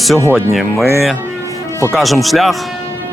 Сьогодні ми покажемо шлях,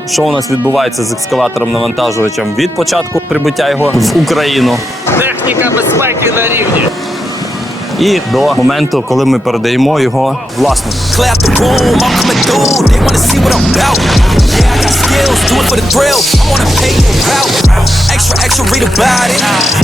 що у нас відбувається з екскаватором-навантажувачем від початку прибуття його в Україну. Техніка безпеки на рівні. І до моменту, коли ми передаємо його власнику.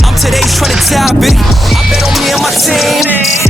I'm today's trying to it. I bet on me and my team.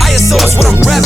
ISO is what repping.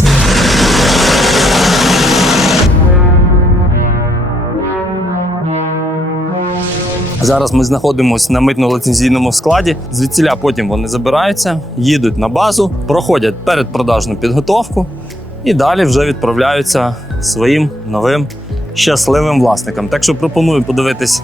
Зараз ми знаходимося на митно-лицензійному складі. Звідсіля потім вони забираються, їдуть на базу, проходять передпродажну підготовку і далі вже відправляються своїм новим щасливим власникам. Так що пропоную подивитись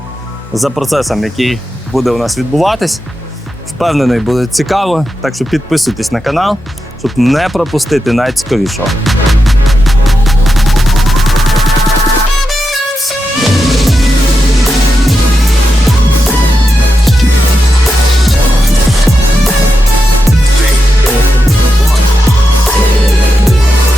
за процесом, який буде у нас відбуватись. Впевнений, буде цікаво. Так що підписуйтесь на канал, щоб не пропустити найцікавішого.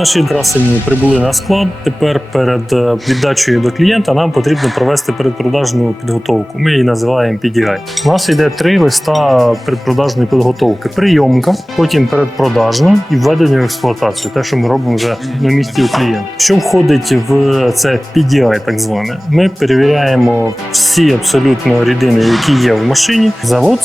Наші красені прибули на склад. Тепер перед е, віддачею до клієнта нам потрібно провести передпродажну підготовку. Ми її називаємо PDI. У нас йде три листа передпродажної підготовки: прийомка, потім передпродажна і введення в експлуатацію. Те, що ми робимо вже на місці у клієнта. Що входить в це PDI, так зване, ми перевіряємо всі абсолютно рідини, які є в машині. Завод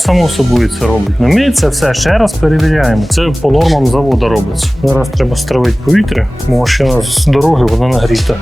само собою це робить. Но ми це все ще раз перевіряємо. Це по нормам заводу робиться. Зараз треба стравити повітря, бо машина з дороги вона нагріта.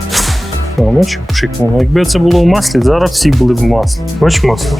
А, бач, шикнуло. Якби це було в маслі, зараз всі були в маслі. Бач масло.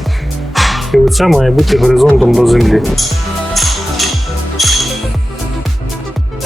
І оце має бути горизонтом до землі.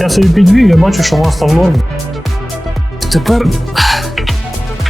Я собі підвів, я бачу, що масло в нормі. Тепер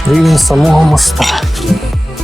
рівень самого моста.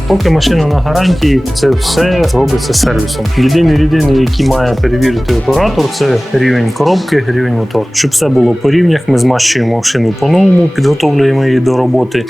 Поки машина на гарантії, це все робиться сервісом. Єдині рідини, які має перевірити оператор, це рівень коробки, рівень мотор. Щоб все було по рівнях, ми змащуємо машину по-новому, підготовлюємо її до роботи.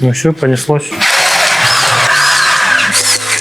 Ну все, понеслось.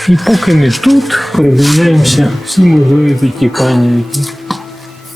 І поки ми тут передивляємося всі можливі підтікання, які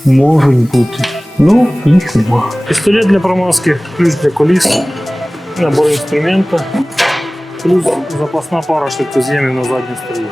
можуть бути. Ну, їх нема. Пістолет для промазки, ключ для коліс, набор інструмента, плюс запасна пара швидкоз'ємів на задній стороні.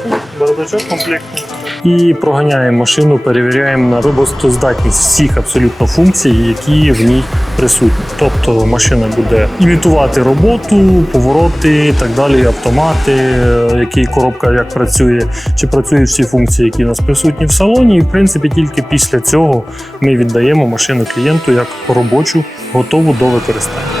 Бардачок комплектний. І проганяємо машину, перевіряємо на роботоздатність всіх абсолютно функцій, які в ній присутні. Тобто машина буде імітувати роботу, повороти і так далі, автомати, е, який коробка як працює, чи працюють всі функції, які у нас присутні в салоні. І в принципі тільки після цього ми віддаємо машину клієнту як робочу, готову до використання.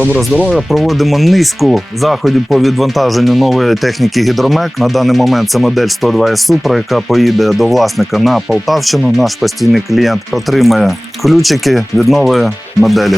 Доброго здоров'я. Проводимо низку заходів по відвантаженню нової техніки гідромек. На даний момент це модель 102 Супра, яка поїде до власника на Полтавщину. Наш постійний клієнт отримає ключики від нової моделі.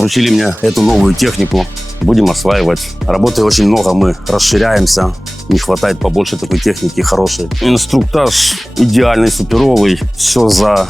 Вручили мне эту новую технику. Будем осваивать. Работы очень много, мы расширяемся. Не хватает побольше такой техники хорошей. Инструктаж идеальный, суперовый. Все за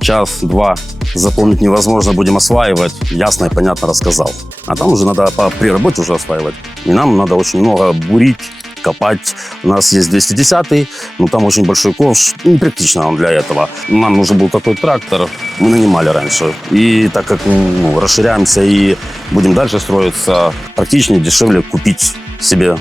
час-два запомнить невозможно. Будем осваивать. Ясно и понятно рассказал. А там уже надо по, при работе уже осваивать. И нам надо очень много бурить, копать. У нас есть 210 но там очень большой ковш. Не практично он для этого. Нам нужен был такой трактор. Мы нанимали раньше. И так как ну, расширяемся и будем дальше строиться, практичнее, дешевле купить себе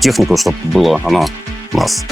технику, чтобы было она у нас.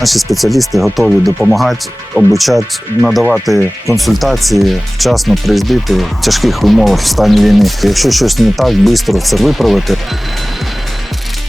Наші спеціалісти готові допомагати, обучати, надавати консультації, вчасно приїздити в тяжких умовах в стані війни. Якщо щось не так, швидко це виправити.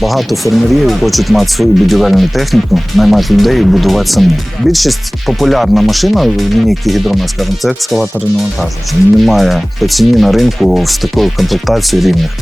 Багато фермерів хочуть мати свою будівельну техніку, наймати людей і будувати самі. Більшість популярна машина в лінійки гідромет, скажімо, це екскаватори навантажувачі. Немає по ціні на ринку з такою комплектацією рівних.